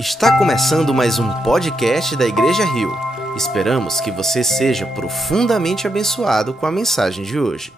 Está começando mais um podcast da Igreja Rio. Esperamos que você seja profundamente abençoado com a mensagem de hoje.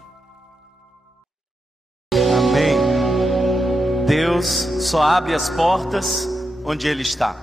Amém. Deus só abre as portas onde Ele está.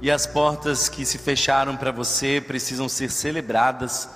E as portas que se fecharam para você precisam ser celebradas,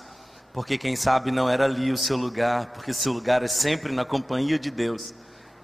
porque quem sabe não era ali o seu lugar, porque seu lugar é sempre na companhia de Deus.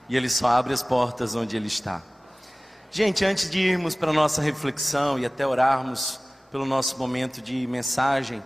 E Ele só abre as portas onde Ele está. Gente, antes de irmos para a nossa reflexão e até orarmos pelo nosso momento de mensagem,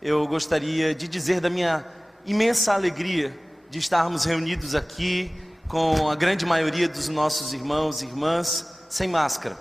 eu gostaria de dizer da minha imensa alegria de estarmos reunidos aqui com a grande maioria dos nossos irmãos e irmãs sem máscara.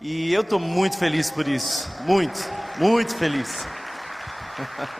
E eu estou muito feliz por isso, muito, muito feliz.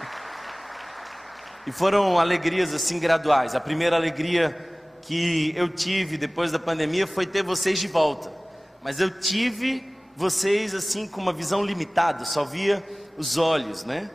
e foram alegrias assim graduais. A primeira alegria que eu tive depois da pandemia foi ter vocês de volta. Mas eu tive vocês assim com uma visão limitada, só via os olhos, né?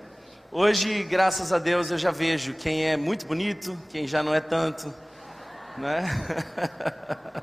Hoje, graças a Deus, eu já vejo quem é muito bonito, quem já não é tanto, né?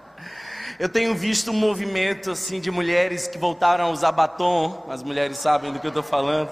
Eu tenho visto um movimento assim de mulheres que voltaram a usar batom, as mulheres sabem do que eu estou falando.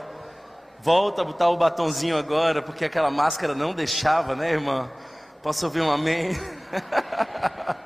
Volta a botar o batonzinho agora, porque aquela máscara não deixava, né, irmã? Posso ouvir um amém?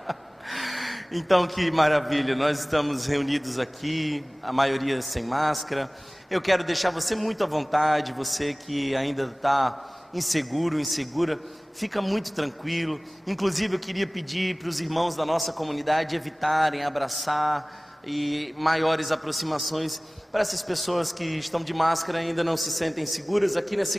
então, que maravilha, nós estamos reunidos aqui, a maioria sem máscara. Eu quero deixar você muito à vontade, você que ainda está inseguro, insegura, fica muito tranquilo. Inclusive, eu queria pedir para os irmãos da nossa comunidade evitarem abraçar e maiores aproximações para essas pessoas que estão de máscara e ainda não se sentem seguras. Aqui nessa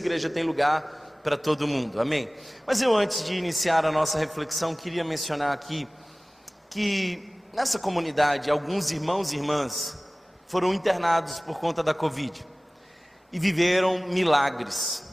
igreja tem lugar para todo mundo, amém? Mas eu, antes de iniciar a nossa reflexão, queria mencionar aqui que nessa comunidade alguns irmãos e irmãs foram internados por conta da Covid e viveram milagres.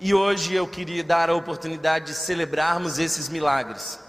E hoje eu queria dar a oportunidade de celebrarmos esses milagres.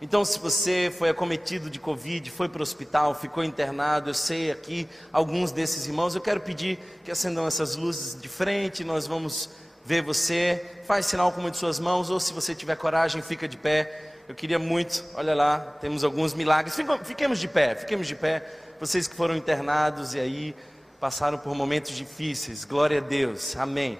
Então, se você foi acometido de Covid, foi para o hospital, ficou internado, eu sei aqui alguns desses irmãos, eu quero pedir que acendam essas luzes de frente, nós vamos ver você, faz sinal com uma de suas mãos, ou se você tiver coragem, fica de pé. Eu queria muito, olha lá, temos alguns milagres. Fiquemos de pé, fiquemos de pé. Vocês que foram internados e aí passaram por momentos difíceis, glória a Deus, amém.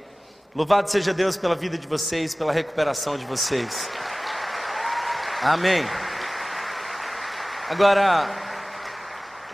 Louvado seja Deus pela vida de vocês, pela recuperação de vocês. Amém. Agora,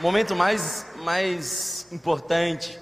o momento mais, mais importante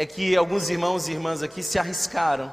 é que alguns irmãos e irmãs aqui se arriscaram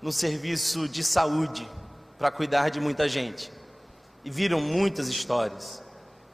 no serviço de saúde para cuidar de muita gente e viram muitas histórias.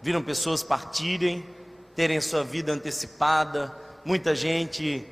Viram pessoas partirem, terem sua vida antecipada, muita gente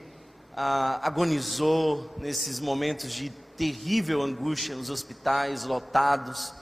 ah, agonizou nesses momentos de terrível angústia nos hospitais lotados.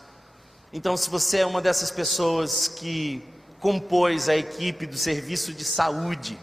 Então, se você é uma dessas pessoas que compôs a equipe do serviço de saúde,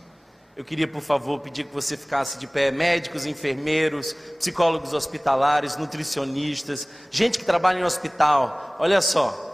eu queria, por favor, pedir que você ficasse de pé. Médicos, enfermeiros, psicólogos hospitalares, nutricionistas, gente que trabalha em hospital. Olha só.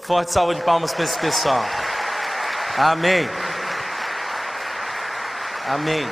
Forte salva de palmas para esse pessoal. Amém. Amém.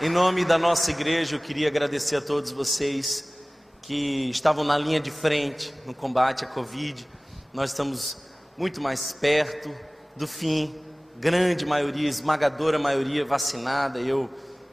Em nome da nossa igreja, eu queria agradecer a todos vocês que estavam na linha de frente no combate à Covid. Nós estamos muito mais perto do fim grande maioria, esmagadora maioria vacinada. Eu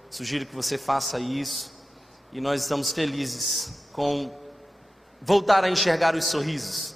sugiro que você faça isso. E nós estamos felizes com voltar a enxergar os sorrisos.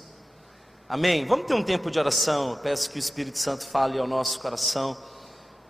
Amém? Vamos ter um tempo de oração. Eu peço que o Espírito Santo fale ao nosso coração.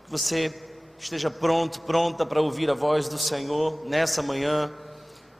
Que você esteja pronto, pronta para ouvir a voz do Senhor nessa manhã.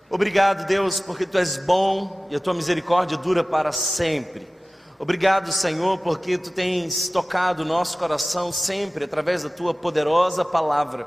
Obrigado, Deus, porque tu és bom e a tua misericórdia dura para sempre. Obrigado, Senhor, porque tu tens tocado o nosso coração sempre através da tua poderosa palavra.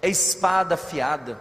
É espada afiada.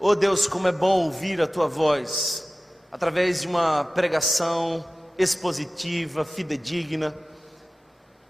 Oh Deus, como é bom ouvir a tua voz através de uma pregação expositiva, fidedigna.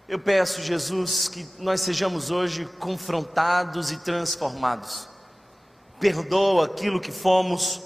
Eu peço, Jesus, que nós sejamos hoje confrontados e transformados. Perdoa aquilo que fomos,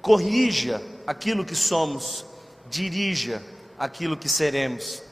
corrija aquilo que somos, dirija aquilo que seremos.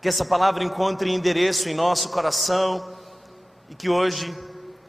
Que essa palavra encontre endereço em nosso coração e que hoje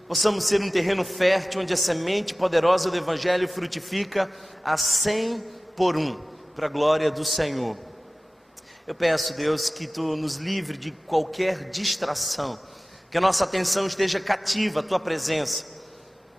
possamos ser um terreno fértil onde a semente poderosa do Evangelho frutifica a cem por um, para a glória do Senhor. Eu peço, Deus, que tu nos livre de qualquer distração, que a nossa atenção esteja cativa à tua presença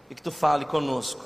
e que tu fale conosco,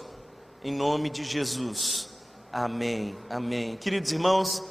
em nome de Jesus. Amém. Amém. Queridos irmãos,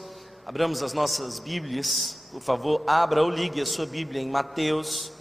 abramos as nossas Bíblias, por favor, abra ou ligue a sua Bíblia em Mateus,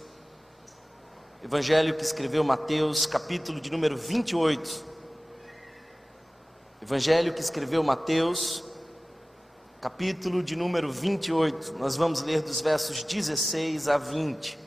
Evangelho que escreveu Mateus, capítulo de número 28. Evangelho que escreveu Mateus, capítulo de número 28. Nós vamos ler dos versos 16 a 20.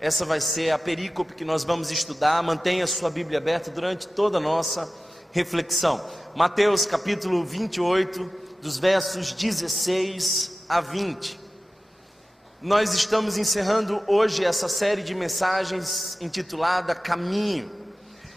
Essa vai ser a perícope que nós vamos estudar. Mantenha sua Bíblia aberta durante toda a nossa reflexão. Mateus capítulo 28, dos versos 16 a 20. Nós estamos encerrando hoje essa série de mensagens intitulada Caminho.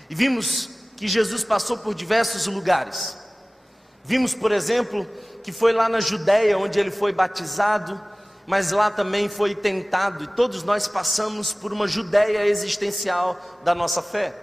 E vimos que Jesus passou por diversos lugares. Vimos, por exemplo, que foi lá na Judéia onde ele foi batizado, mas lá também foi tentado, e todos nós passamos por uma Judéia existencial da nossa fé.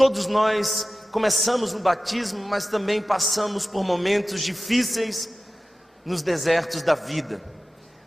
Todos nós começamos no batismo, mas também passamos por momentos difíceis nos desertos da vida.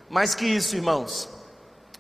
Mais que isso, irmãos,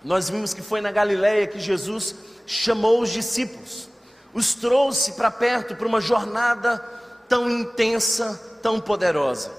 nós vimos que foi na Galileia que Jesus chamou os discípulos, os trouxe para perto para uma jornada tão intensa, tão poderosa.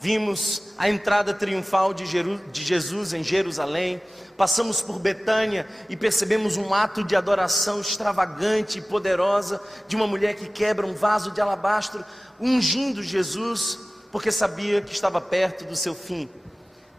Vimos a entrada triunfal de, de Jesus em Jerusalém, passamos por Betânia e percebemos um ato de adoração extravagante e poderosa de uma mulher que quebra um vaso de alabastro, ungindo Jesus, porque sabia que estava perto do seu fim.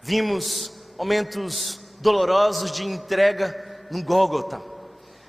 Vimos momentos dolorosos de entrega no Gólgota.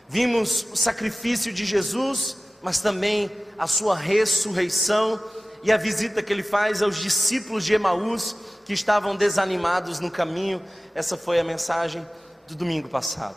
Vimos o sacrifício de Jesus, mas também a sua ressurreição e a visita que ele faz aos discípulos de Emaús que estavam desanimados no caminho. Essa foi a mensagem do domingo passado.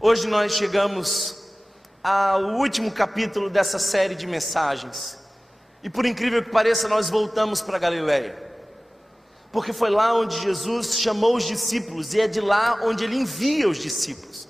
Hoje nós chegamos ao último capítulo dessa série de mensagens. E por incrível que pareça, nós voltamos para Galiléia. Porque foi lá onde Jesus chamou os discípulos e é de lá onde ele envia os discípulos.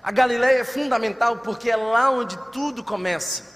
A Galiléia é fundamental porque é lá onde tudo começa.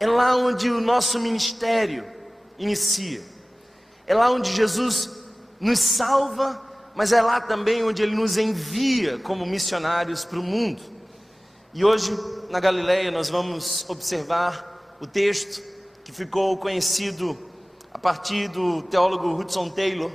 É lá onde o nosso ministério inicia. É lá onde Jesus nos salva, mas é lá também onde ele nos envia como missionários para o mundo. E hoje, na Galileia, nós vamos observar o texto que ficou conhecido a partir do teólogo Hudson Taylor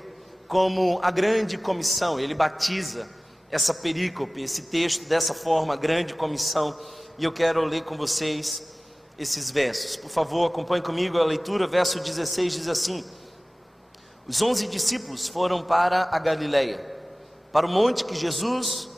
como a grande comissão. Ele batiza essa perícope, esse texto dessa forma, grande comissão. E eu quero ler com vocês esses versos. Por favor, acompanhe comigo a leitura. Verso 16 diz assim: Os onze discípulos foram para a Galileia, para o monte que Jesus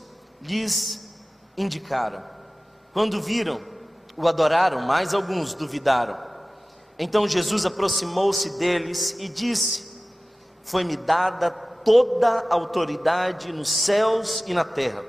lhes indicara. Quando viram, o adoraram, mas alguns duvidaram. Então Jesus aproximou-se deles e disse: Foi-me dada toda a autoridade nos céus e na terra.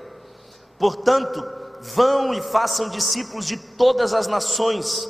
Portanto, Vão e façam discípulos de todas as nações,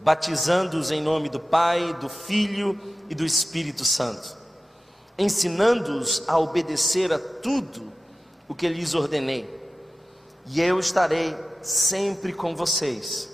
batizando-os em nome do Pai, do Filho e do Espírito Santo, ensinando-os a obedecer a tudo o que lhes ordenei. E eu estarei sempre com vocês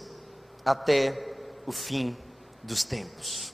até o fim dos tempos.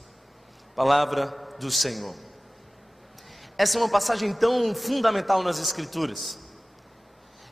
Palavra do Senhor. Essa é uma passagem tão fundamental nas Escrituras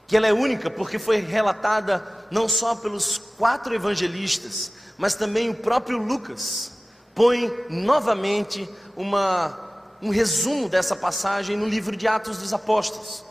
que ela é única porque foi relatada não só pelos quatro evangelistas, mas também o próprio Lucas põe novamente uma, um resumo dessa passagem no livro de Atos dos Apóstolos.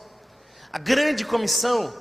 A grande comissão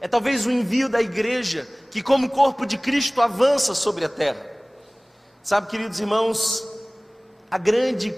é talvez o envio da igreja que, como corpo de Cristo, avança sobre a terra. Sabe, queridos irmãos, a grande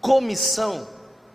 comissão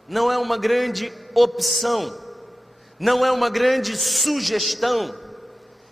não é uma grande opção não é uma grande sugestão,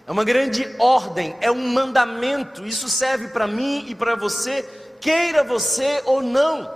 é uma grande ordem, é um mandamento. Isso serve para mim e para você, queira você ou não.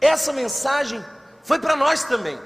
Essa mensagem foi para nós também.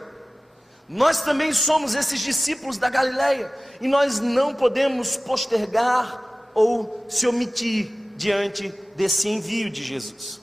Nós também somos esses discípulos da Galileia e nós não podemos postergar ou se omitir diante desse envio de Jesus.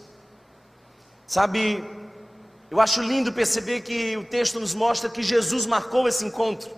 Sabe, eu acho lindo perceber que o texto nos mostra que Jesus marcou esse encontro.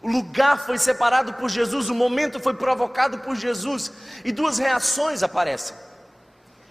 O lugar foi separado por Jesus, o momento foi provocado por Jesus, e duas reações aparecem.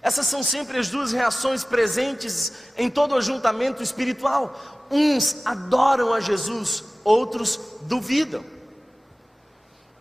Essas são sempre as duas reações presentes em todo o ajuntamento espiritual. Uns adoram a Jesus, outros duvidam.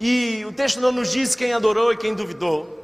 E o texto não nos diz quem adorou e quem duvidou.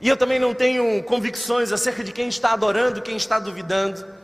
E eu também não tenho convicções acerca de quem está adorando quem está duvidando.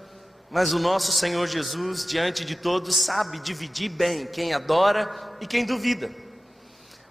Mas o nosso Senhor Jesus, diante de todos, sabe dividir bem quem adora e quem duvida.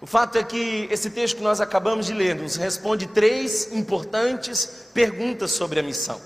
O fato é que esse texto que nós acabamos de ler nos responde três importantes perguntas sobre a missão.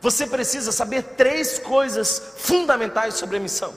Você precisa saber três coisas fundamentais sobre a missão.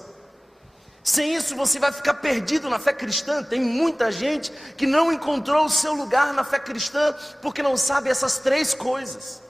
Sem isso você vai ficar perdido na fé cristã. Tem muita gente que não encontrou o seu lugar na fé cristã porque não sabe essas três coisas.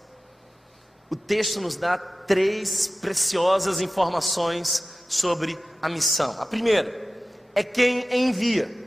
O texto nos dá três preciosas informações sobre a missão. A primeira é quem envia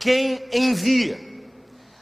quem envia.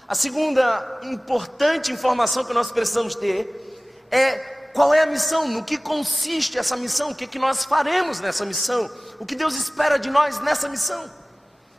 A segunda importante informação que nós precisamos ter é qual é a missão, no que consiste essa missão, o que, é que nós faremos nessa missão, o que Deus espera de nós nessa missão.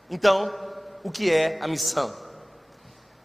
Então, o que é a missão?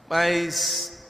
Mas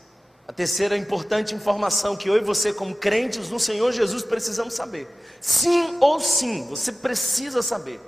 a terceira importante informação que eu e você, como crentes no Senhor Jesus, precisamos saber: sim ou sim, você precisa saber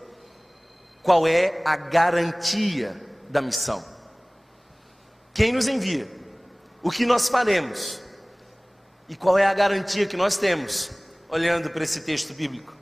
qual é a garantia da missão. Quem nos envia? O que nós faremos? E qual é a garantia que nós temos olhando para esse texto bíblico?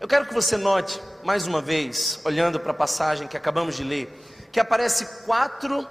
Eu quero que você note, mais uma vez, olhando para a passagem que acabamos de ler, que aparece quatro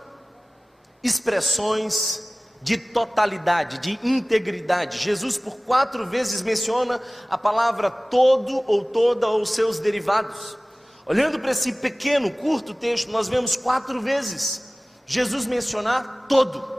expressões de totalidade, de integridade. Jesus por quatro vezes menciona a palavra todo ou toda ou seus derivados. Olhando para esse pequeno, curto texto, nós vemos quatro vezes Jesus mencionar todo.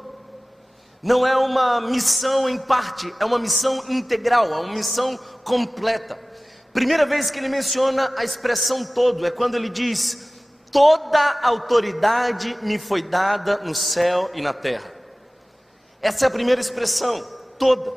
Não é uma missão em parte, é uma missão integral, é uma missão completa. Primeira vez que ele menciona a expressão todo é quando ele diz: Toda autoridade me foi dada no céu e na terra. Essa é a primeira expressão, toda.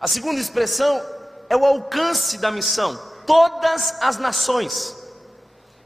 A segunda expressão é o alcance da missão, todas as nações.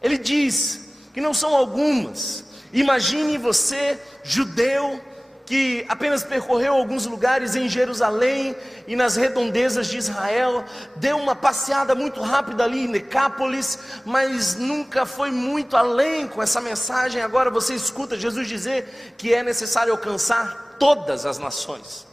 Ele diz que não são algumas. Imagine você, judeu, que apenas percorreu alguns lugares em Jerusalém e nas redondezas de Israel, deu uma passeada muito rápida ali em Decápolis, mas nunca foi muito além com essa mensagem. Agora você escuta Jesus dizer que é necessário alcançar todas as nações.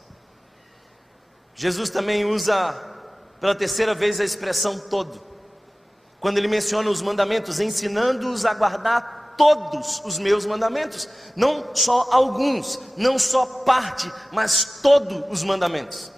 Jesus também usa pela terceira vez a expressão todo quando ele menciona os mandamentos, ensinando-os a guardar todos os meus mandamentos, não só alguns, não só parte, mas todos os mandamentos.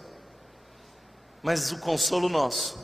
Mas o consolo nosso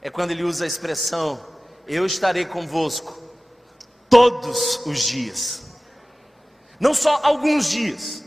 é quando ele usa a expressão: Eu estarei convosco todos os dias, não só alguns dias,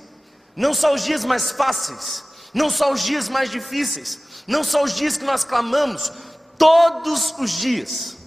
não só os dias mais fáceis, não só os dias mais difíceis, não só os dias que nós clamamos, todos os dias.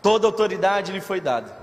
Toda autoridade lhe foi dada.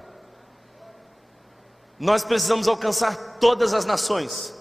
Nós precisamos alcançar todas as nações.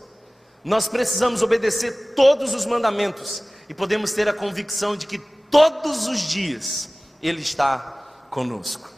Nós precisamos obedecer todos os mandamentos e podemos ter a convicção de que todos os dias ele está conosco.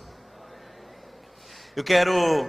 Eu quero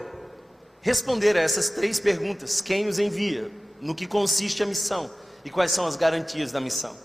responder a essas três perguntas: quem nos envia, no que consiste a missão e quais são as garantias da missão.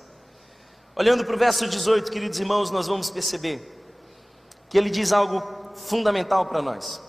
Olhando para o verso 18, queridos irmãos, nós vamos perceber que ele diz algo fundamental para nós.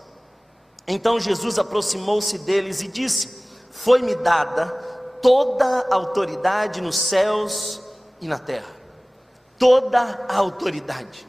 Então Jesus aproximou-se deles e disse: Foi-me dada toda a autoridade nos céus e na terra. Toda a autoridade.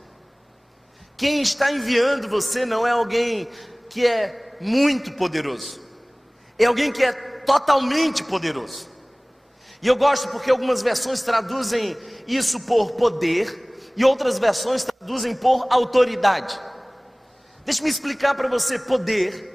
Quem está enviando você não é alguém que é muito poderoso, é alguém que é totalmente poderoso. E eu gosto porque algumas versões traduzem isso por poder, e outras versões traduzem por autoridade. Deixe-me explicar para você: poder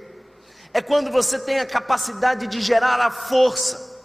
é quando você tem a capacidade de gerar a força,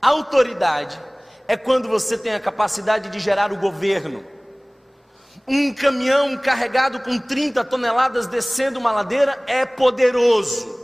autoridade é quando você tem a capacidade de gerar o governo. Um caminhão carregado com 30 toneladas descendo uma ladeira é poderoso.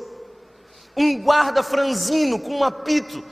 Um guarda franzino com um apito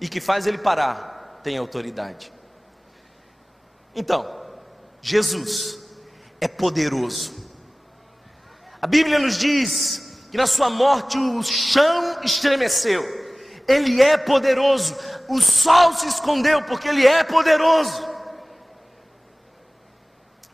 e que faz ele parar tem autoridade. Então, Jesus é poderoso. A Bíblia nos diz que na sua morte o chão estremeceu. Ele é poderoso. O sol se escondeu porque ele é poderoso.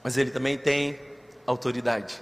Mas ele também tem autoridade.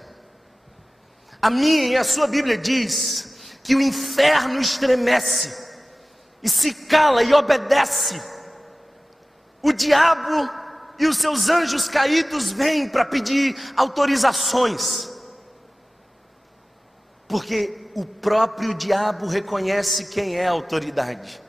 A minha e a sua Bíblia diz que o inferno estremece e se cala e obedece. O diabo e os seus anjos caídos vêm para pedir autorizações. Porque o próprio diabo reconhece quem é a autoridade.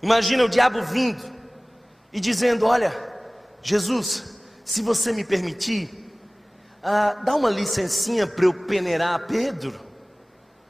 Imagina o diabo vindo e dizendo: Olha, Jesus, se você me permitir, ah, dá uma licencinha para eu peneirar Pedro.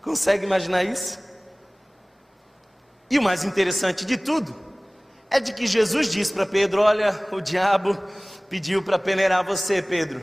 Consegue imaginar isso? E o mais interessante de tudo é de que Jesus disse para Pedro: Olha, o diabo pediu para peneirar você, Pedro,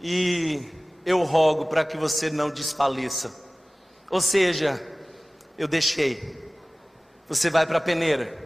e eu rogo para que você não desfaleça. Ou seja, eu deixei, você vai para a peneira.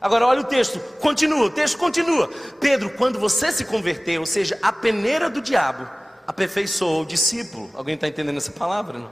Agora olha o texto, continua, o texto continua. Pedro, quando você se converter, ou seja, a peneira do diabo, aperfeiçoou o discípulo. Alguém está entendendo essa palavra? Não?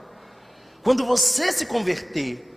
Quando você se converter,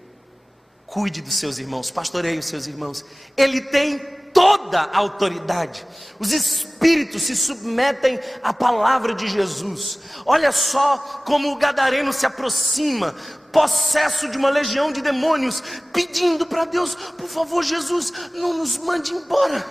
Cuide dos seus irmãos, pastoreie os seus irmãos. Ele tem toda a autoridade. Os espíritos se submetem à palavra de Jesus. Olha só como o gadareno se aproxima, possesso de uma legião de demônios, pedindo para Deus: por favor, Jesus, não nos mande embora.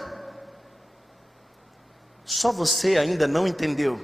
Só você ainda não entendeu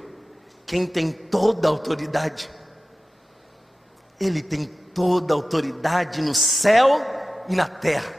quem tem toda a autoridade. Ele tem toda autoridade no céu e na terra.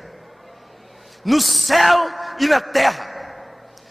No céu e na terra.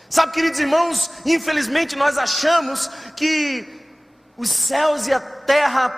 Sabe, queridos irmãos, infelizmente nós achamos que os céus e a terra,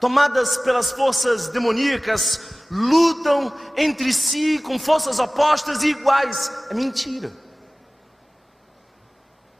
tomadas pelas forças demoníacas, lutam entre si com forças opostas e iguais. É mentira.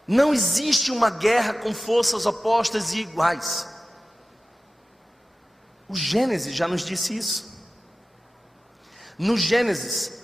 Não existe uma guerra com forças opostas e iguais. O Gênesis já nos disse isso. No Gênesis,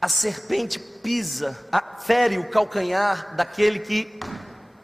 a serpente pisa, fere o calcanhar daquele que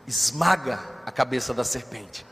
esmaga a cabeça da serpente.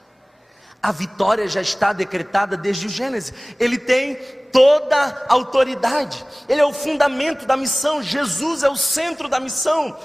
A vitória já está decretada desde o Gênesis. Ele tem toda a autoridade. Ele é o fundamento da missão. Jesus é o centro da missão.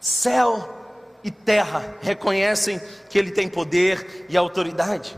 Céu e terra reconhecem que ele tem poder e autoridade.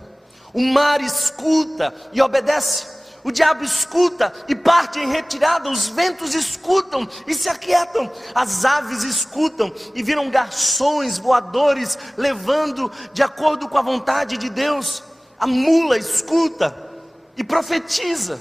O mar escuta e obedece. O diabo escuta e parte em retirada, os ventos escutam e se aquietam, as aves escutam e viram garçons voadores levando de acordo com a vontade de Deus. A mula escuta e profetiza,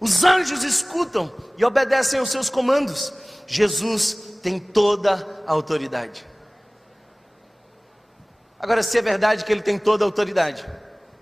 os anjos escutam e obedecem aos seus comandos. Jesus tem toda a autoridade. Agora, se é verdade que ele tem toda a autoridade,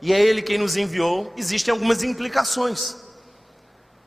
e é Ele quem nos enviou, existem algumas implicações.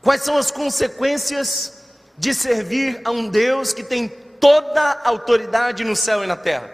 Quais são as consequências de servir a um Deus que tem toda a autoridade no céu e na terra?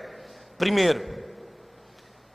Primeiro,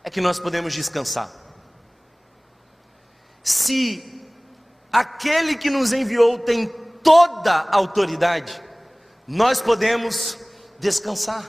é que nós podemos descansar. Se aquele que nos enviou tem toda a autoridade, nós podemos descansar.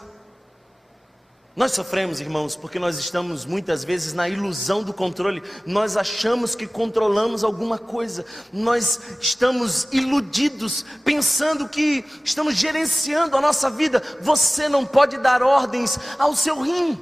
Nós sofremos, irmãos, porque nós estamos muitas vezes na ilusão do controle. Nós achamos que controlamos alguma coisa. Nós estamos iludidos, pensando que estamos gerenciando a nossa vida. Você não pode dar ordens ao seu rim.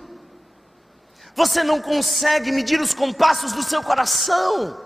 Você não consegue medir os compassos do seu coração.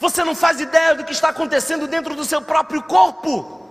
Você não faz ideia do que está acontecendo dentro do seu próprio corpo.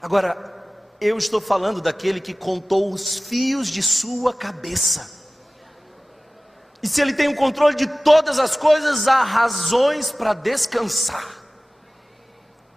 Agora, eu estou falando daquele que contou os fios de sua cabeça. E se ele tem o controle de todas as coisas, há razões para descansar.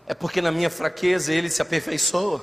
É porque na minha fraqueza ele se aperfeiçoa.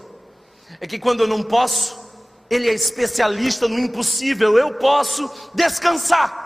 É que quando eu não posso, ele é especialista no impossível, eu posso descansar.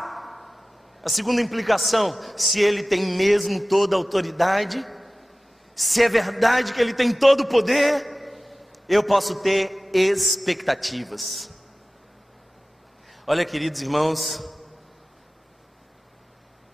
A segunda implicação, se ele tem mesmo toda a autoridade, se é verdade que ele tem todo o poder, eu posso ter expectativas. Olha, queridos irmãos,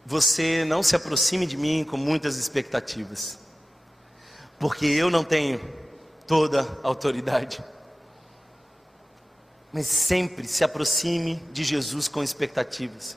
você não se aproxime de mim com muitas expectativas, porque eu não tenho toda a autoridade. Mas sempre se aproxime de Jesus com expectativas.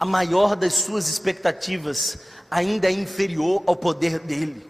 A maior das suas expectativas ainda é inferior ao poder dele.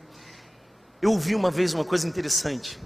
Eu ouvi uma vez uma coisa interessante,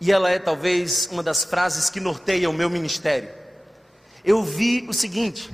e ela é talvez uma das frases que norteia o meu ministério. Eu vi o seguinte: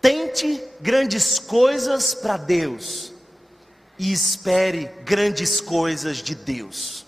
tente grandes coisas para Deus e espere grandes coisas de Deus.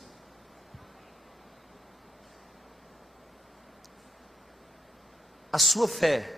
A sua fé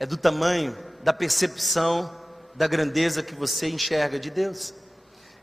é do tamanho da percepção da grandeza que você enxerga de Deus.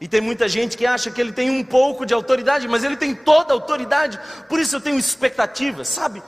E tem muita gente que acha que ele tem um pouco de autoridade, mas ele tem toda a autoridade. Por isso eu tenho expectativas, sabe?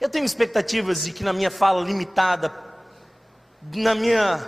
Eu tenho expectativas de que na minha fala limitada, na minha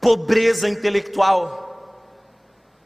pobreza intelectual,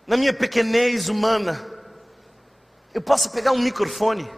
na minha pequenez humana, eu possa pegar um microfone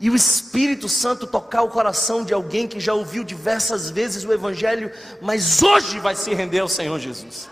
e o Espírito Santo tocar o coração de alguém que já ouviu diversas vezes o Evangelho, mas hoje vai se render ao Senhor Jesus.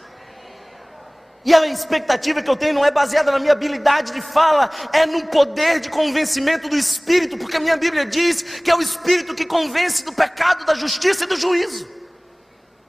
E a expectativa que eu tenho não é baseada na minha habilidade de fala, é no poder de convencimento do Espírito, porque a minha Bíblia diz que é o Espírito que convence do pecado, da justiça e do juízo.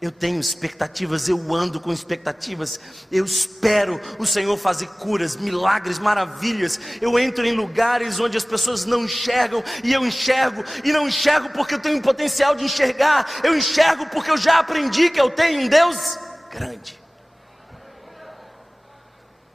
Eu tenho expectativas, eu ando com expectativas, eu espero o Senhor fazer curas, milagres, maravilhas. Eu entro em lugares onde as pessoas não enxergam e eu enxergo, e não enxergo porque eu tenho potencial de enxergar, eu enxergo porque eu já aprendi que eu tenho um Deus grande.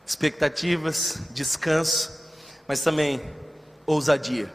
Expectativas, descanso, mas também ousadia.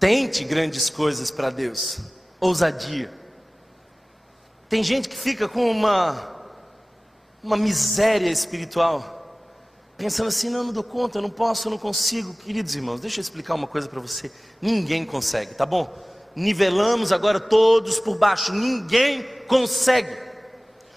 Tente grandes coisas para Deus, ousadia. Tem gente que fica com uma, uma miséria espiritual, pensando assim: não, não dou conta, não posso, não consigo. Queridos irmãos, deixa eu explicar uma coisa para você: ninguém consegue, tá bom? Nivelamos agora todos por baixo, ninguém consegue.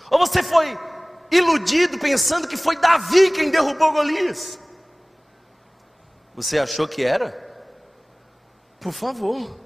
Ou você foi iludido pensando que foi Davi quem derrubou Golias? Você achou que era? Por favor,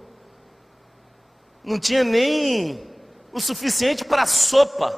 não tinha nem o suficiente para a sopa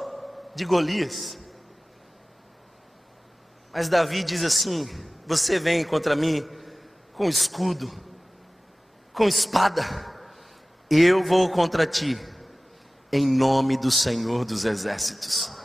de Golias. Mas Davi diz assim: Você vem contra mim com escudo, com espada, eu vou contra ti, em nome do Senhor dos Exércitos.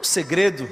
O segredo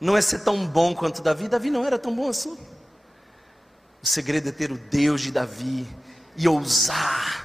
não é ser tão bom quanto Davi, Davi não era tão bom assim. O segredo é ter o Deus de Davi e ousar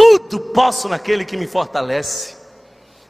tudo posso naquele que me fortalece.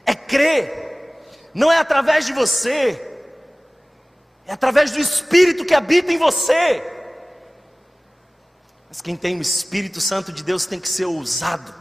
É crer, não é através de você, é através do Espírito que habita em você. Mas quem tem o Espírito Santo de Deus tem que ser ousado.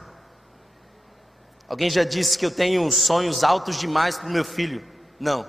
Alguém já disse que eu tenho sonhos altos demais para o meu filho. Não.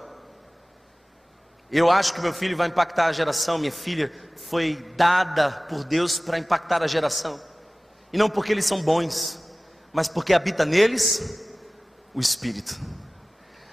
Eu acho que meu filho vai impactar a geração. Minha filha foi dada por Deus para impactar a geração. E não porque eles são bons, mas porque habita neles o Espírito.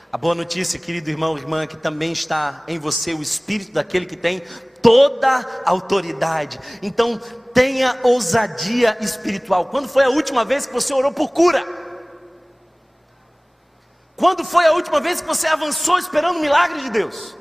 A boa notícia, querido irmão irmã, é que também está em você o Espírito daquele que tem toda autoridade. Então, tenha ousadia espiritual. Quando foi a última vez que você orou por cura? Quando foi a última vez que você avançou esperando o milagre de Deus?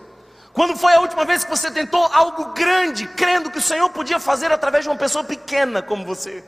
Quando foi a última vez que você tentou algo grande, crendo que o Senhor podia fazer através de uma pessoa pequena como você?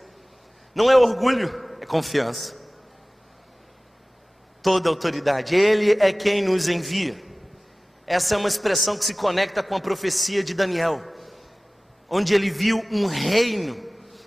Não é orgulho, é confiança. Toda autoridade, Ele é quem nos envia. Essa é uma expressão que se conecta com a profecia de Daniel, onde ele viu um reino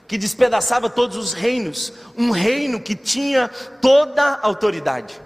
que despedaçava todos os reinos, um reino que tinha toda autoridade.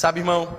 Sabe, irmão,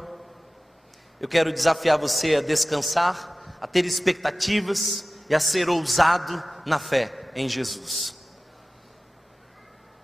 eu quero desafiar você a descansar, a ter expectativas e a ser ousado na fé em Jesus.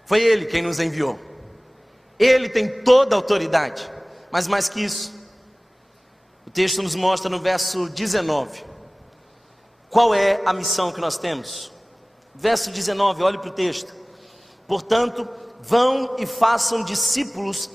Foi Ele quem nos enviou. Ele tem toda a autoridade. Mas mais que isso, o texto nos mostra no verso 19 qual é a missão que nós temos. Verso 19, olhe para o texto. Portanto, vão e façam discípulos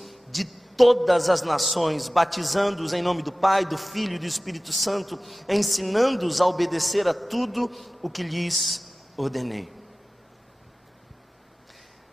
todas as nações, batizando-os em nome do Pai, do Filho e do Espírito Santo, ensinando-os a obedecer a tudo o que lhes ordenei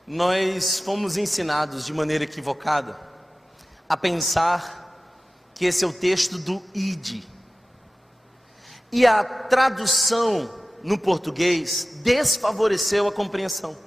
nós fomos ensinados de maneira equivocada a pensar que esse é o texto do ID. E a tradução no português desfavoreceu a compreensão.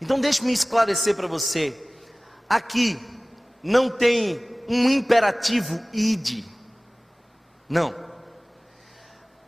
Então, deixe-me esclarecer para você: Aqui não tem um imperativo ide. Não.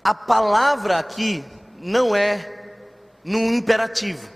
A palavra aqui não é num imperativo,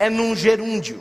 é num gerúndio.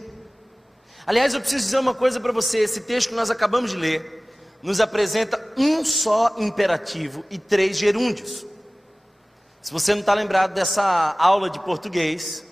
Aliás, eu preciso dizer uma coisa para você: esse texto que nós acabamos de ler nos apresenta um só imperativo e três gerúndios. Se você não está lembrado dessa aula de português,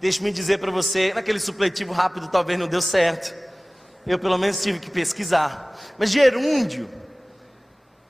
deixe-me dizer para você, naquele supletivo rápido talvez não deu certo. Eu pelo menos tive que pesquisar. Mas gerúndio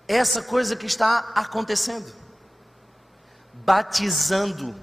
é essa coisa que está acontecendo. Batizando,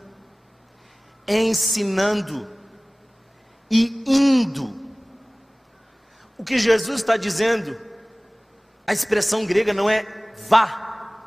ensinando e indo o que Jesus está dizendo, a expressão grega não é vá,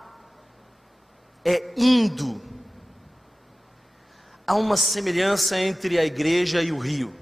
é indo. Há uma semelhança entre a igreja e o rio.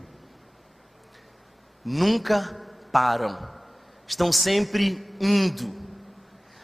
Nunca param, estão sempre indo.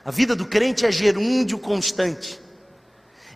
A vida do crente é gerúndio constante.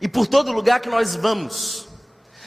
E por todo lugar que nós vamos,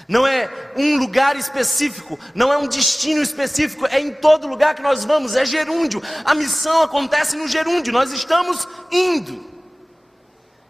não é um lugar específico, não é um destino específico, é em todo lugar que nós vamos, é gerúndio. A missão acontece no gerúndio, nós estamos indo.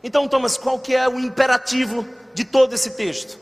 Então, Thomas, qual que é o imperativo de todo esse texto?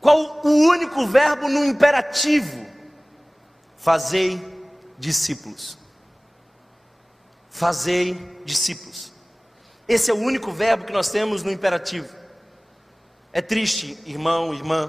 Qual o único verbo no imperativo? Fazei discípulos. Fazei discípulos. Esse é o único verbo que nós temos no imperativo. É triste, irmão, irmã,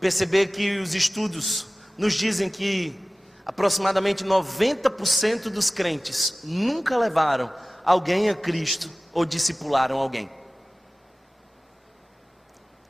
perceber que os estudos nos dizem que aproximadamente 90% dos crentes nunca levaram alguém a Cristo ou discipularam alguém.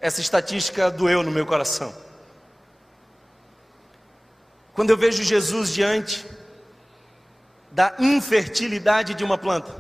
Essa estatística doeu no meu coração. Quando eu vejo Jesus diante da infertilidade de uma planta,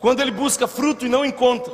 quando ele busca fruto e não encontra,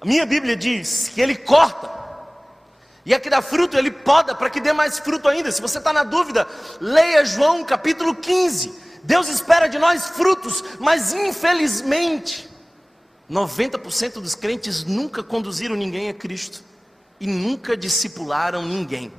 a minha Bíblia diz que ele corta, e a que dá fruto ele poda para que dê mais fruto ainda. Se você está na dúvida, leia João capítulo 15. Deus espera de nós frutos, mas infelizmente, 90% dos crentes nunca conduziram ninguém a Cristo e nunca discipularam ninguém.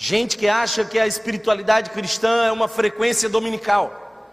Gente que acha que a espiritualidade cristã é uma frequência dominical.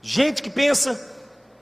Gente que pensa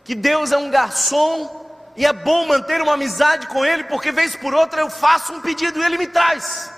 que Deus é um garçom e é bom manter uma amizade com Ele, porque vez por outra eu faço um pedido e Ele me traz.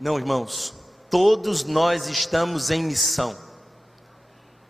Não, irmãos, todos nós estamos em missão.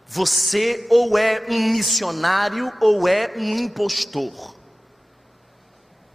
Você ou é um missionário ou é um impostor.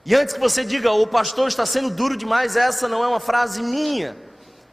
E antes que você diga, o pastor está sendo duro demais, essa não é uma frase minha.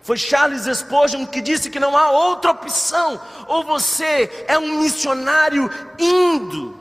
Foi Charles Spurgeon que disse que não há outra opção. Ou você é um missionário indo,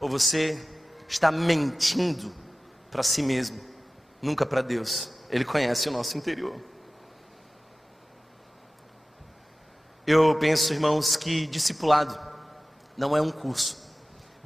ou você está mentindo para si mesmo, nunca para Deus. Ele conhece o nosso interior. Eu penso, irmãos, que discipulado não é um curso.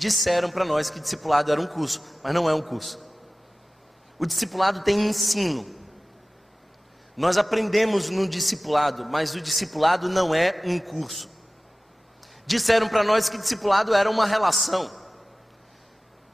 Disseram para nós que discipulado era um curso, mas não é um curso. O discipulado tem ensino. Nós aprendemos no discipulado, mas o discipulado não é um curso. Disseram para nós que discipulado era uma relação.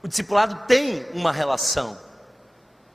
O discipulado tem uma relação.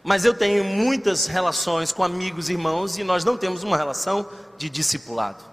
Mas eu tenho muitas relações com amigos irmãos e nós não temos uma relação de discipulado.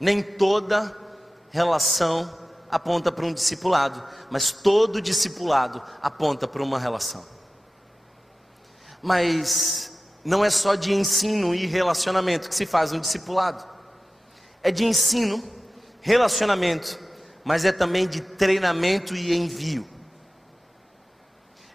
Nem toda relação aponta para um discipulado, mas todo discipulado aponta para uma relação. Mas não é só de ensino e relacionamento que se faz um discipulado. É de ensino, relacionamento, mas é também de treinamento e envio.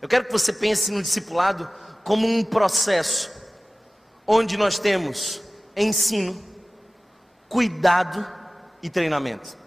Eu quero que você pense no discipulado como um processo onde nós temos ensino, cuidado e treinamento.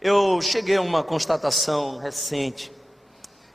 Eu cheguei a uma constatação recente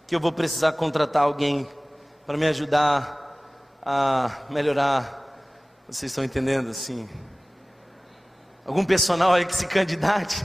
que eu vou precisar contratar alguém para me ajudar a melhorar. Vocês estão entendendo assim? Algum personal aí que se candidate?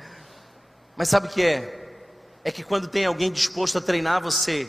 Mas sabe o que é? É que quando tem alguém disposto a treinar você,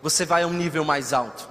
você vai a um nível mais alto.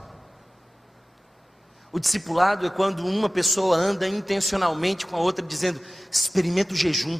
O discipulado é quando uma pessoa anda intencionalmente com a outra, dizendo: experimenta o jejum,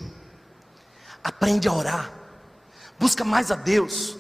aprende a orar, busca mais a Deus,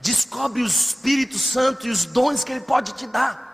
Descobre o Espírito Santo e os dons que Ele pode te dar.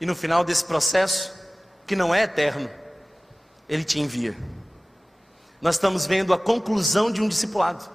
E no final desse processo, que não é eterno, Ele te envia. Nós estamos vendo a conclusão de um discipulado.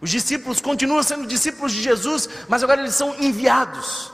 Os discípulos continuam sendo discípulos de Jesus, mas agora eles são enviados.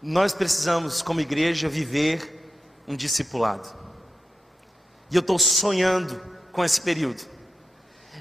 Nós precisamos, como igreja, viver um discipulado. E eu estou sonhando com esse período.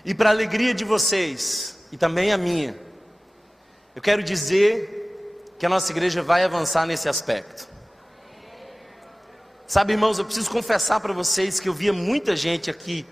E para a alegria de vocês, e também a minha, eu quero dizer que a nossa igreja vai avançar nesse aspecto. Sabe, irmãos, eu preciso confessar para vocês que eu via muita gente aqui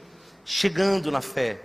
chegando na fé,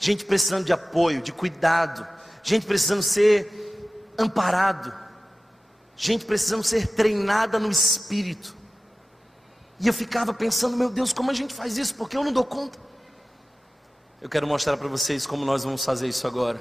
gente precisando de apoio, de cuidado, gente precisando ser amparado, gente precisando ser treinada no espírito. E eu ficava pensando, meu Deus, como a gente faz isso? Porque eu não dou conta. Eu quero mostrar para vocês como nós vamos fazer isso agora.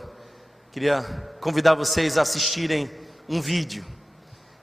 Queria convidar vocês a assistirem um vídeo.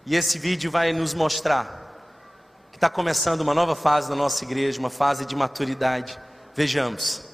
E esse vídeo vai nos mostrar que está começando uma nova fase da nossa igreja, uma fase de maturidade. Vejamos.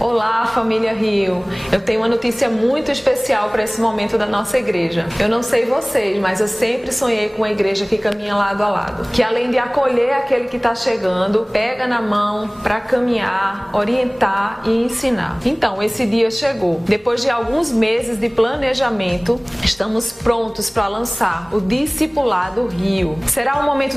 Olá, família Rio. Eu tenho uma notícia muito especial para esse momento da nossa igreja. Eu não sei vocês, mas eu sempre sonhei com uma igreja que caminha lado a lado, que além de acolher aquele que está chegando, pega na mão para caminhar, orientar e ensinar. Então, esse dia chegou. Depois de alguns meses de planejamento, estamos prontos para lançar o Discipulado Rio. Será um momento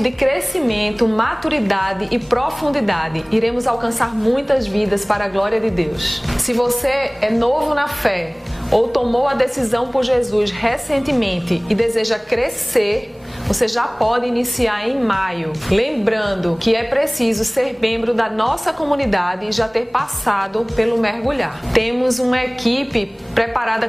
de crescimento, maturidade e profundidade. Iremos alcançar muitas vidas para a glória de Deus. Deus. Se você é novo na fé ou tomou a decisão por Jesus recentemente e deseja crescer, você já pode iniciar em maio. Lembrando que é preciso ser membro da nossa comunidade e já ter passado pelo mergulhar. Temos uma equipe preparada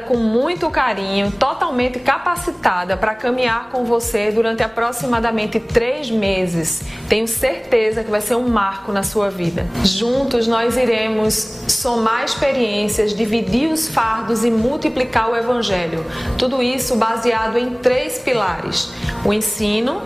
com muito carinho, totalmente capacitada para caminhar com você durante aproximadamente três meses. Tenho certeza que vai ser um marco na sua vida. Juntos nós iremos somar experiências, dividir os fardos e multiplicar o Evangelho. Tudo isso baseado em três pilares: o ensino,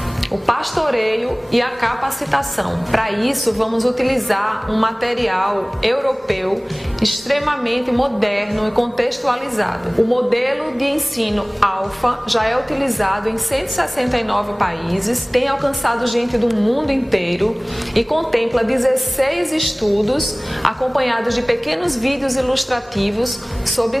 o pastoreio e a capacitação. Para isso, vamos utilizar um material europeu extremamente moderno e contextualizado. O modelo de ensino Alfa já é utilizado em 169 países, tem alcançado gente do mundo inteiro e contempla 16 estudos acompanhados de pequenos vídeos ilustrativos sobre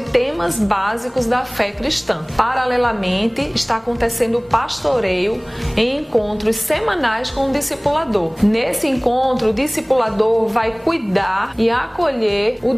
temas básicos da fé cristã. Paralelamente, está acontecendo o pastoreio em encontros semanais com o discipulador. Nesse encontro, o discipulador vai cuidar e acolher o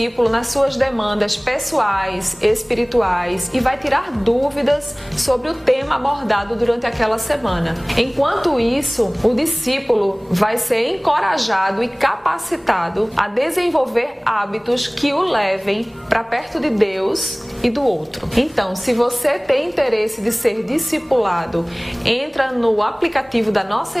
nas suas demandas pessoais, espirituais e vai tirar dúvidas sobre o tema abordado durante aquela semana. Enquanto isso, o discípulo vai ser encorajado e capacitado a desenvolver hábitos que o levem para perto de Deus e do outro. Então, se você tem interesse de ser discipulado, entra no aplicativo da nossa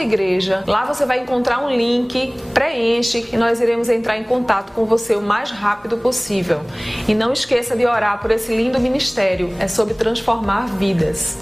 igreja. Lá você vai encontrar um link, preenche e nós iremos entrar em contato com você o mais rápido possível. E não esqueça de orar por esse lindo ministério. É sobre transformar vidas.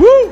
Uh!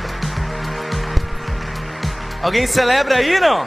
Alguém celebra aí, não?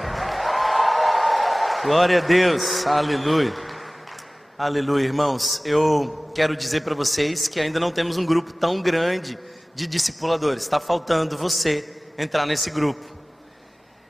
Glória a Deus, aleluia. Aleluia, irmãos. Eu quero dizer para vocês que ainda não temos um grupo tão grande de discipuladores. Está faltando você entrar nesse grupo.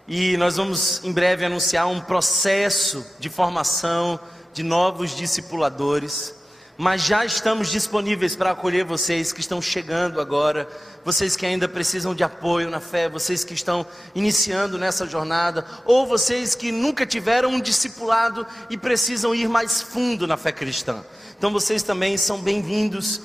E nós vamos em breve anunciar um processo de formação de novos discipuladores mas já estamos disponíveis para acolher vocês que estão chegando agora, vocês que ainda precisam de apoio na fé, vocês que estão iniciando nessa jornada, ou vocês que nunca tiveram um discipulado e precisam ir mais fundo na fé cristã. Então vocês também são bem-vindos,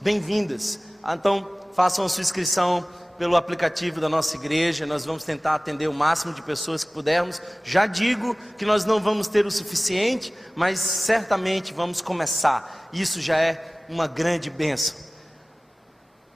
bem-vindas. Então façam a sua inscrição pelo aplicativo da nossa igreja, nós vamos tentar atender o máximo de pessoas que pudermos. Já digo que nós não vamos ter o suficiente, mas certamente vamos começar. Isso já é uma grande bênção.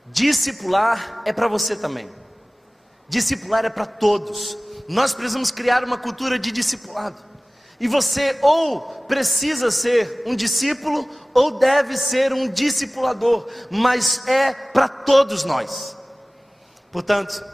Discipular é para você também. Discipular é para todos. Nós precisamos criar uma cultura de discipulado. E você ou precisa ser um discípulo ou deve ser um discipulador, mas é para todos nós. Portanto,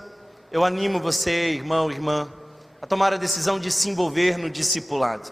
eu animo você, irmão, irmã, a tomar a decisão de se envolver no discipulado.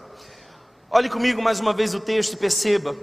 Olhe comigo mais uma vez o texto e perceba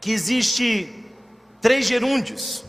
que existe três gerúndios: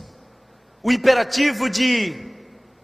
o imperativo de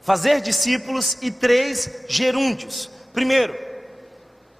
fazer discípulos e três gerúndios. Primeiro,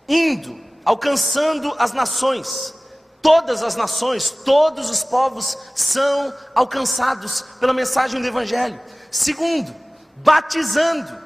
indo, alcançando as nações. Todas as nações, todos os povos são alcançados pela mensagem do Evangelho. Segundo, batizando.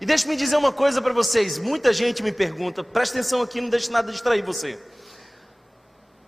E deixe-me dizer uma coisa para vocês: muita gente me pergunta, presta atenção aqui, não deixe nada distrair você.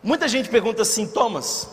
Muita gente pergunta assim, Thomas,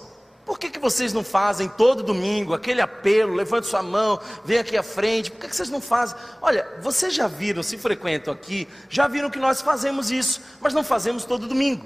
por que, que vocês não fazem todo domingo aquele apelo, levante sua mão, vem aqui à frente, por que, que vocês não fazem? Olha, vocês já viram, se frequentam aqui, já viram que nós fazemos isso, mas não fazemos todo domingo.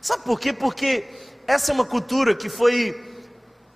Sabe por quê? Porque essa é uma cultura que foi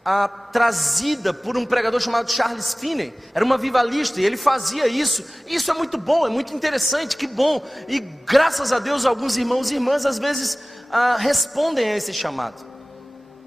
ah, trazida por um pregador chamado Charles Finney, era uma vivalista e ele fazia isso. Isso é muito bom, é muito interessante, que bom. E graças a Deus, alguns irmãos e irmãs às vezes ah, respondem a esse chamado.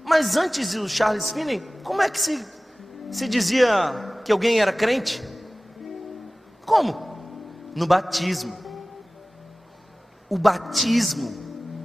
Mas antes do Charles Finney, como é que se, se dizia que alguém era crente? Como? No batismo. O batismo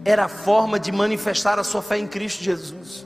era a forma de manifestar a sua fé em Cristo Jesus.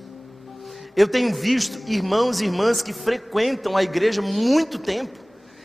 Eu tenho visto irmãos e irmãs que frequentam a igreja muito tempo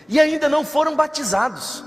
e ainda não foram batizados.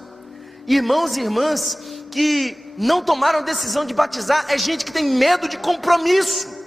Irmãos e irmãs que não tomaram a decisão de batizar, é gente que tem medo de compromisso.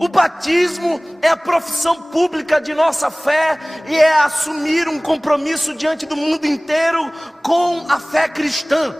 O batismo é a profissão pública de nossa fé e é assumir um compromisso diante do mundo inteiro com a fé cristã.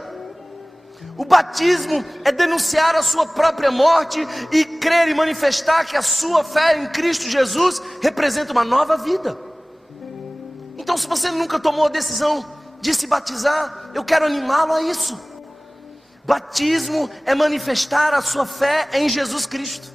O batismo é denunciar a sua própria morte e crer e manifestar que a sua fé em Cristo Jesus representa uma nova vida. Então, se você nunca tomou a decisão de se batizar, eu quero animá-lo a isso. Batismo é manifestar a sua fé em Jesus Cristo.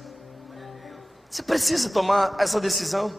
Você precisa tomar essa decisão.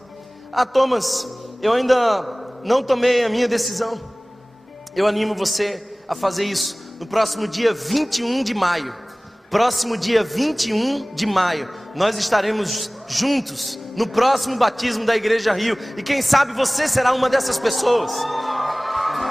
Ah, Thomas, eu ainda não tomei a minha decisão. Eu animo você a fazer isso no próximo dia 21 de maio. Próximo dia 21 de maio, nós estaremos juntos no próximo batismo da Igreja Rio. E quem sabe você será uma dessas pessoas.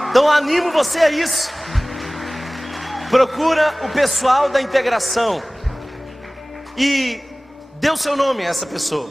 Então animo você a isso. Procura o pessoal da integração e Dê o seu nome a essa pessoa.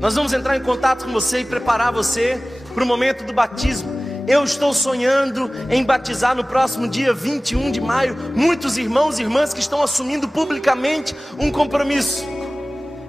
Nós vamos entrar em contato com você e preparar você para o momento do batismo. Eu estou sonhando em batizar no próximo dia 21 de maio muitos irmãos e irmãs que estão assumindo publicamente um compromisso.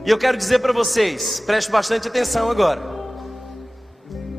E eu quero dizer para vocês, preste bastante atenção agora.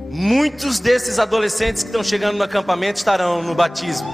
Muitos desses adolescentes que estão chegando no acampamento estarão no batismo.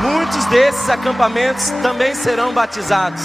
Muitos desses acampamentos também serão batizados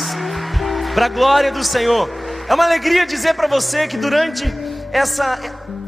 para a glória do Senhor. É uma alegria dizer para você que durante essa,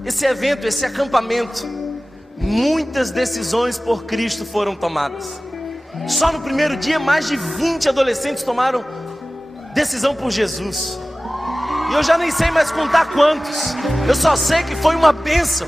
esse evento, esse acampamento, muitas decisões por Cristo foram tomadas. Só no primeiro dia, mais de 20 adolescentes tomaram decisão por Jesus. E eu já nem sei mais contar quantos. Eu só sei que foi uma bênção.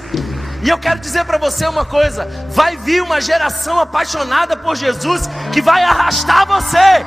E eu quero dizer para você uma coisa: vai vir uma geração apaixonada por Jesus que vai arrastar você.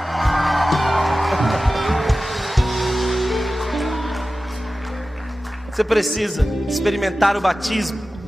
Você precisa experimentar o batismo.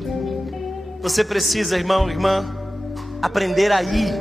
Você precisa, irmão, irmã, aprender a ir.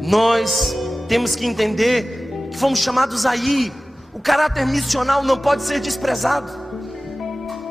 Nós temos que entender que fomos chamados a ir. O caráter missional não pode ser desprezado.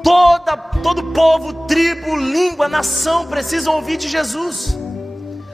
Toda, todo povo, tribo, língua, nação precisam ouvir de Jesus.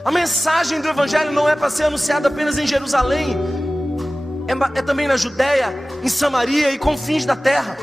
A mensagem do Evangelho não é para ser anunciada apenas em Jerusalém, é, é também na Judéia, em Samaria e confins da terra.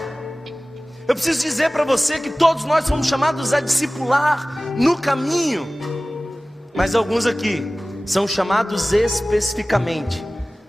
Eu preciso dizer para você que todos nós fomos chamados a discipular no caminho, mas alguns aqui são chamados especificamente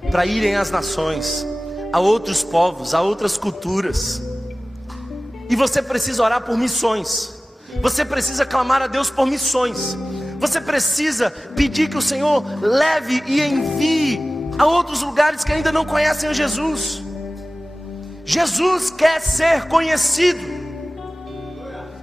para irem às nações, a outros povos, a outras culturas. E você precisa orar por missões. Você precisa clamar a Deus por missões. Você precisa pedir que o Senhor leve e envie a outros lugares que ainda não conhecem a Jesus. Jesus quer ser conhecido,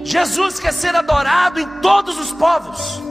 Jesus quer ser adorado em todos os povos.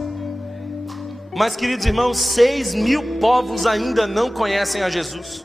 Mas, queridos irmãos, seis mil povos ainda não conhecem a Jesus.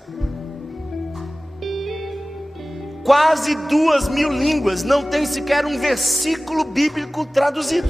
Quase duas mil línguas não tem sequer um versículo bíblico traduzido.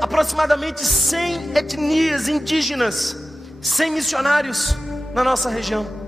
Aproximadamente 100 etnias indígenas, 100 missionários na nossa região.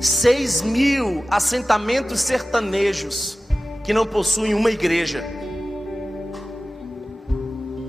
6 mil assentamentos sertanejos que não possuem uma igreja.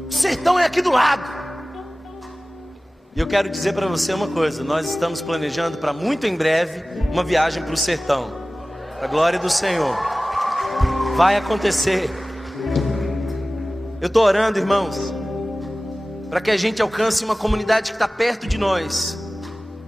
O sertão é aqui do lado. E eu quero dizer para você uma coisa: nós estamos planejando para muito em breve uma viagem para o sertão, para a glória do Senhor. Vai acontecer. Eu estou orando, irmãos, para que a gente alcance uma comunidade que está perto de nós,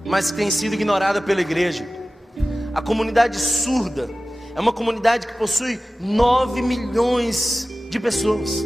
mas que tem sido ignorada pela igreja. A comunidade surda é uma comunidade que possui 9 milhões de pessoas.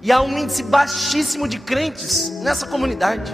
E há um índice baixíssimo de crentes nessa comunidade.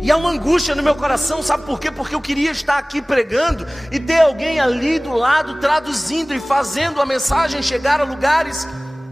E há uma angústia no meu coração, sabe por quê? Porque eu queria estar aqui pregando e ter alguém ali do lado traduzindo e fazendo a mensagem chegar a lugares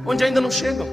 onde ainda não chegam.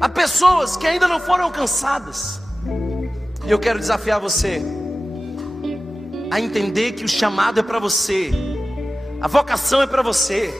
Há pessoas que ainda não foram alcançadas. E eu quero desafiar você a entender que o chamado é para você, a vocação é para você.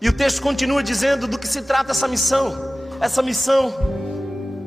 E o texto continua dizendo do que se trata essa missão. Essa missão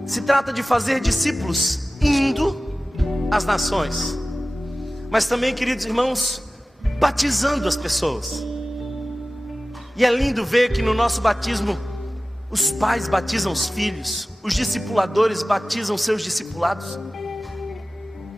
se trata de fazer discípulos indo às nações, mas também, queridos irmãos, batizando as pessoas. E é lindo ver que no nosso batismo, os pais batizam os filhos, os discipuladores batizam seus discipulados,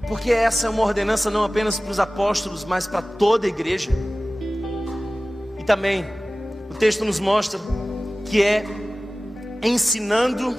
porque essa é uma ordenança não apenas para os apóstolos, mas para toda a igreja. E também o texto nos mostra que é ensinando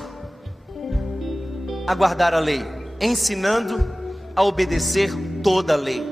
a guardar a lei, ensinando a obedecer toda a lei.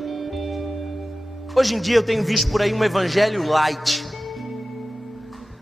Hoje em dia eu tenho visto por aí um evangelho light.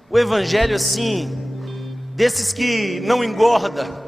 O evangelho assim, desses que não engorda.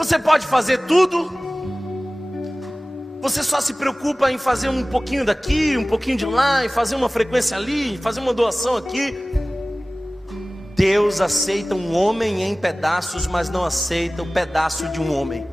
Você pode fazer tudo, você só se preocupa em fazer um pouquinho daqui, um pouquinho de lá, em fazer uma frequência ali, fazer uma doação aqui. Deus aceita um homem em pedaços, mas não aceita o pedaço de um homem.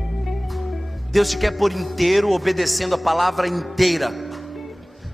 Deus te quer por inteiro, obedecendo a palavra inteira,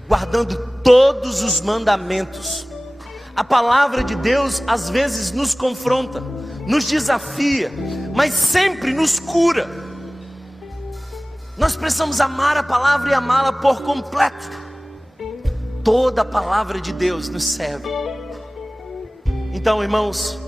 guardando todos os mandamentos. A palavra de Deus às vezes nos confronta, nos desafia, mas sempre nos cura. Nós precisamos amar a palavra e amá-la por completo. Toda a palavra de Deus nos serve. Então, irmãos,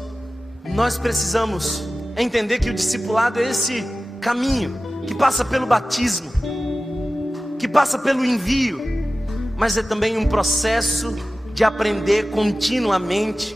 nós precisamos entender que o discipulado é esse caminho que passa pelo batismo, que passa pelo envio, mas é também um processo de aprender continuamente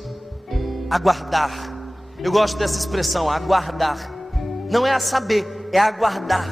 a guardar. Eu gosto dessa expressão, aguardar. Não é a saber, é aguardar.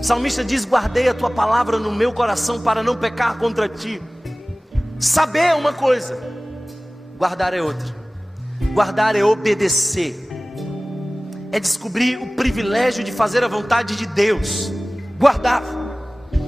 O salmista diz: Guardei a tua palavra no meu coração para não pecar contra ti. Saber é uma coisa, guardar é outra. Guardar é obedecer, é descobrir o privilégio de fazer a vontade de Deus. Guardar,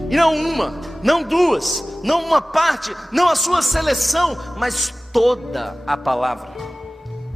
e não uma, não duas, não uma parte, não a sua seleção, mas toda a palavra.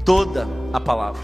Toda a palavra.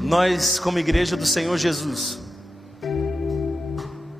Nós, como igreja do Senhor Jesus,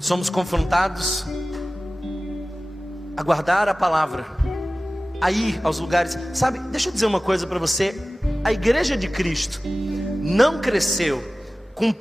somos confrontados a guardar a palavra a ir aos lugares. Sabe, deixa eu dizer uma coisa para você: a igreja de Cristo não cresceu com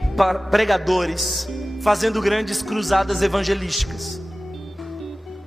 pregadores fazendo grandes cruzadas evangelísticas.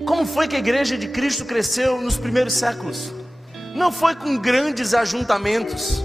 Como foi que a igreja de Cristo cresceu nos primeiros séculos? Não foi com grandes ajuntamentos,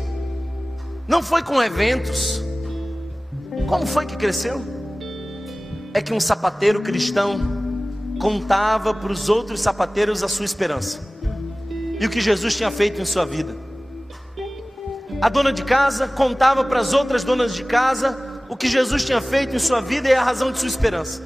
não foi com eventos. Como foi que cresceu? É que um sapateiro cristão contava para os outros sapateiros a sua esperança e o que Jesus tinha feito em sua vida. A dona de casa contava para as outras donas de casa o que Jesus tinha feito em sua vida e a razão de sua esperança.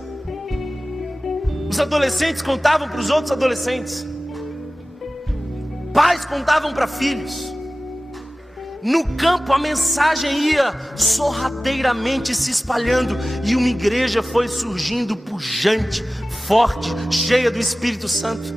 Os adolescentes contavam para os outros adolescentes. Pais contavam para filhos. No campo a mensagem ia sorrateiramente se espalhando e uma igreja foi surgindo pujante, forte, cheia do Espírito Santo.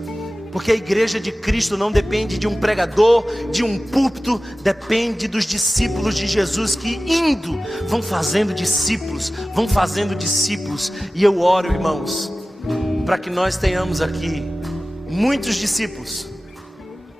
Porque a igreja de Cristo não depende de um pregador, de um púlpito, depende dos discípulos de Jesus que indo vão fazendo discípulos, vão fazendo discípulos. E eu oro, irmãos, para que nós tenhamos aqui muitos discípulos.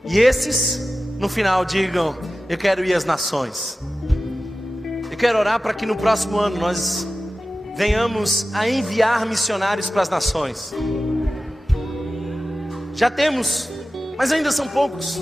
E esses, no final, digam: Eu quero ir às nações. Eu quero orar para que no próximo ano nós venhamos a enviar missionários para as nações. Já temos, mas ainda são poucos.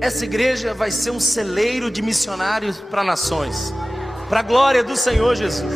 Essa igreja vai ser um celeiro de missionários para nações, para a glória do Senhor Jesus.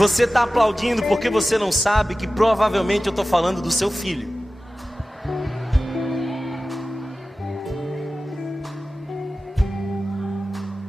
Você está aplaudindo porque você não sabe que provavelmente eu estou falando do seu filho.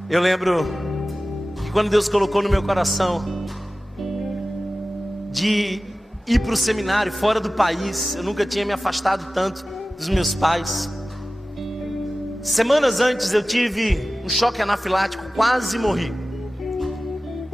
Eu lembro quando Deus colocou no meu coração de ir para o seminário fora do país, eu nunca tinha me afastado tanto dos meus pais. Semanas antes eu tive um choque anafilático, quase morri.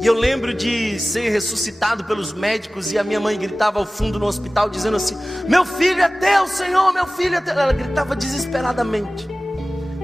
E eu lembro de ser ressuscitado pelos médicos e a minha mãe gritava ao fundo no hospital dizendo assim: "Meu filho é teu, Senhor, meu filho é teu". Ela gritava desesperadamente.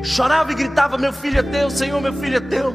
Chorava e gritava: "Meu filho é teu, Senhor, meu filho é teu".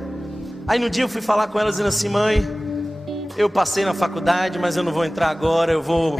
Aí no dia eu fui falar com ela dizendo assim: mãe, eu passei na faculdade, mas eu não vou entrar agora, eu vou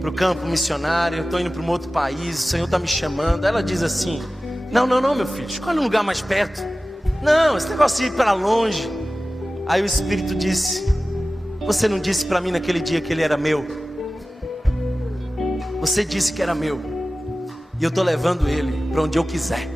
para o campo missionário, estou indo para um outro país, o Senhor está me chamando. Ela diz assim: Não, não, não, meu filho, escolhe um lugar mais perto. Não, esse negócio de ir para longe. Aí o Espírito disse: Você não disse para mim naquele dia que ele era meu? Você disse que era meu, e eu estou levando ele para onde eu quiser.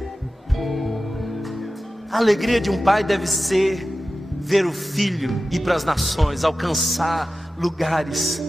A alegria de um pai deve ser ver o filho ir para as nações, alcançar lugares.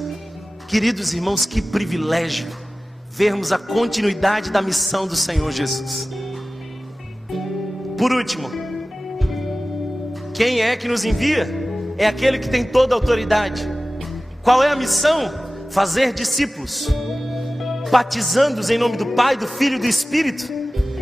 Queridos irmãos, que privilégio vermos a continuidade da missão do Senhor Jesus. Por último, quem é que nos envia? É aquele que tem toda a autoridade. Qual é a missão? Fazer discípulos, batizando-os em nome do Pai, do Filho e do Espírito,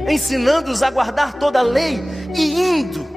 ensinando-os a guardar toda a lei e indo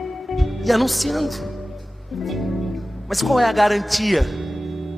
e anunciando. Mas qual é a garantia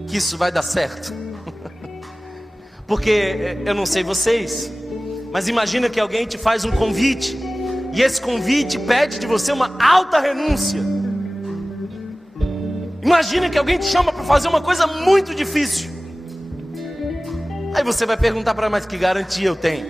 que isso vai dar certo? Porque eh, eu não sei vocês, mas imagina que alguém te faz um convite e esse convite pede de você uma alta renúncia. Imagina que alguém te chama para fazer uma coisa muito difícil. Aí você vai perguntar para mais que garantia eu tenho?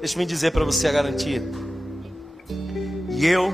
Deixa-me dizer para você a garantia. E eu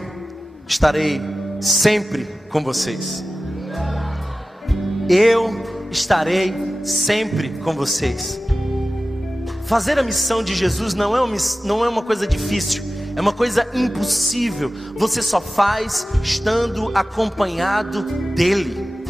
estarei sempre com vocês. Eu estarei sempre com vocês. Fazer a missão de Jesus não é uma, não é uma coisa difícil, é uma coisa impossível. Você só faz estando acompanhado dEle.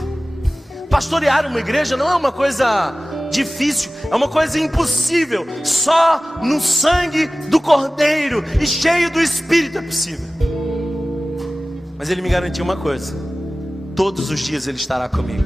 Pastorear uma igreja não é uma coisa difícil, é uma coisa impossível. Só no sangue do Cordeiro e cheio do Espírito é possível. Mas ele me garantiu uma coisa: todos os dias ele estará comigo.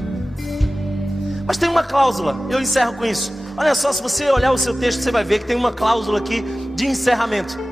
Mas tem uma cláusula, eu encerro com isso. Olha só, se você olhar o seu texto, você vai ver que tem uma cláusula aqui de encerramento.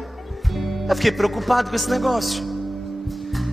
Eu fiquei preocupado com esse negócio,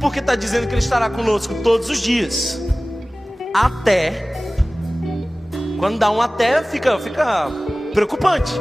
porque está dizendo que ele estará conosco todos os dias, até. Quando dá um até, fica, fica preocupante,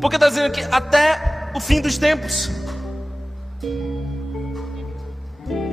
porque está dizendo que até o fim dos tempos.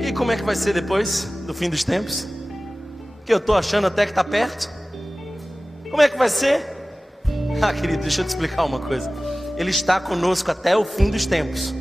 E como é que vai ser depois do fim dos tempos? Que eu estou achando até que está perto. Como é que vai ser? Ah, querido, deixa eu te explicar uma coisa. Ele está conosco até o fim dos tempos.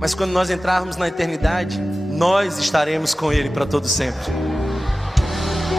Mas quando nós entrarmos na eternidade, nós estaremos com Ele para todo sempre.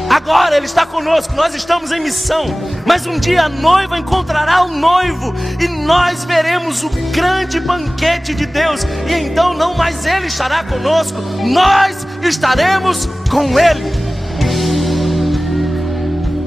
Agora Ele está conosco, nós estamos em missão. Mas um dia a noiva encontrará o noivo e nós veremos o grande banquete de Deus. E então não mais Ele estará conosco, nós estaremos com Ele.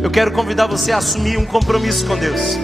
Eu quero convidar você a assumir um compromisso com Deus,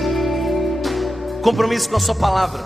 compromisso com a Sua palavra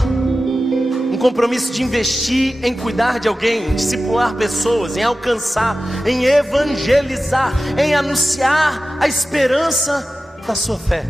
um compromisso de investir em cuidar de alguém, em discipular pessoas, em alcançar, em evangelizar, em anunciar a esperança da sua fé.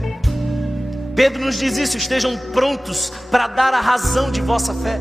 Pedro nos diz isso: estejam prontos para dar a razão de vossa fé.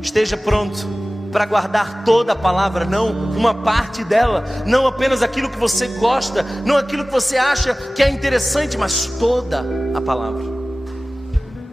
Esteja pronto para guardar toda a palavra, não uma parte dela, não apenas aquilo que você gosta, não aquilo que você acha que é interessante, mas toda a palavra.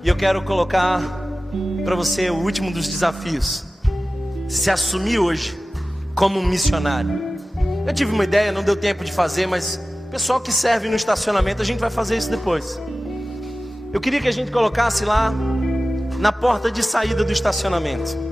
E eu quero colocar para você o último dos desafios: se assumir hoje como um missionário. Eu tive uma ideia, não deu tempo de fazer, mas pessoal que serve no estacionamento, a gente vai fazer isso depois. Eu queria que a gente colocasse lá na porta de saída do estacionamento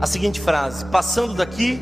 a seguinte frase: Passando daqui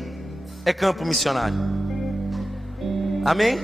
é campo missionário. Amém?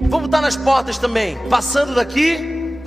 Vamos botar nas portas também. Passando daqui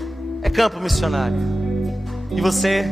é campo missionário. E você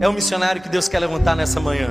é o missionário que Deus quer levantar nessa manhã.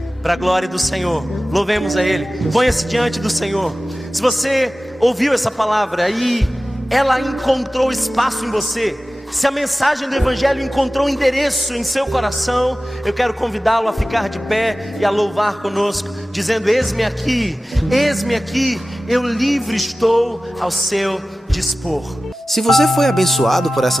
Para a glória do Senhor. Louvemos a Ele. Ponha-se diante do Senhor. Se você ouviu essa palavra e ela encontrou espaço em você, se a mensagem do Evangelho encontrou endereço em seu coração, eu quero convidá-lo a ficar de pé e a louvar conosco, dizendo: Eis-me aqui, eis-me aqui, eu livre estou ao seu dispor. Se você foi abençoado por essa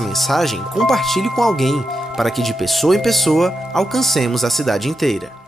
mensagem, compartilhe com alguém, para que de pessoa em pessoa alcancemos a cidade inteira.